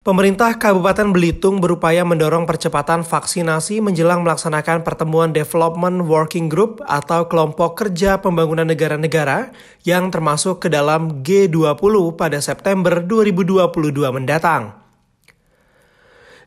Pemerintah Kabupaten Belitung berupaya mendorong percepatan vaksinasi menjelang melaksanakan pertemuan Development Working Group atau kelompok kerja pembangunan negara-negara yang termasuk ke dalam G20 pada September 2022 mendatang.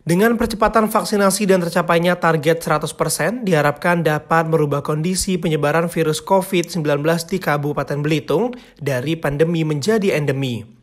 Dengan percepatan vaksinasi dan tercapainya target 100%, diharapkan dapat merubah kondisi penyebaran virus COVID-19 di Kabupaten Belitung dari pandemi menjadi endemi.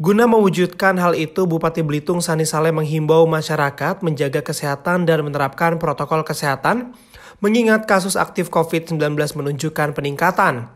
Guna mewujudkan hal itu, Bupati Belitung Sani Saleh menghimbau masyarakat menjaga kesehatan dan menerapkan protokol kesehatan, mengingat kasus aktif COVID-19 menunjukkan peningkatan.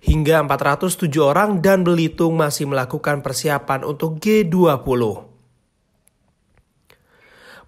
Hingga 407 orang dan Belitung masih melakukan persiapan untuk G20.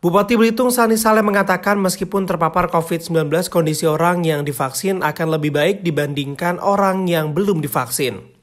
Bupati Belitung Sani Saleh mengatakan meskipun terpapar COVID-19, kondisi orang yang divaksin akan lebih baik dibandingkan orang yang belum divaksin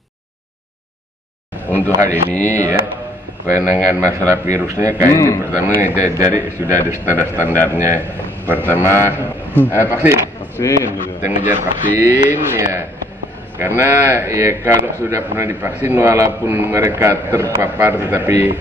untuk hal ini ya penanganan masalah virusnya kayak hmm. pertama dari, sudah ada standar standarnya pertama hmm. eh, vaksin. Vaksin kita ngejar vaksin ya. Karena ya kalau sudah pernah divaksin walaupun mereka terpapar tetapi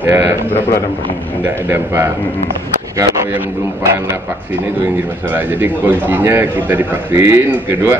ya berapa dampaknya tidak dampak. Hmm, hmm. kalau yang belum pernah vaksin itu yang jadi masalah. Jadi kuncinya kita divaksin. Kedua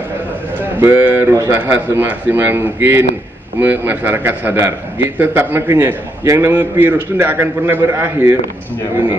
berusaha semaksimal mungkin masyarakat sadar. Gitu, tetap makanya yang namanya virus itu tidak akan pernah berakhir. Ya, ini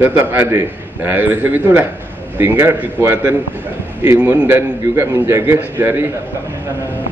tetap ada. Nah, oleh sebab itulah tinggal kekuatan imun dan juga menjaga dari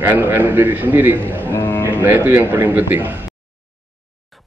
anu-anu diri sendiri. Hmm. Nah, itu yang paling penting.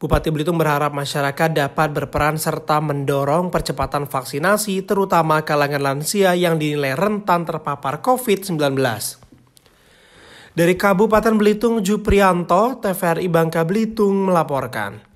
Bupati Belitung berharap masyarakat dapat berperan serta mendorong percepatan vaksinasi terutama kalangan lansia yang dinilai rentan terpapar COVID-19. Dari Kabupaten Belitung, Juprianto, TVRI Bangka Belitung melaporkan.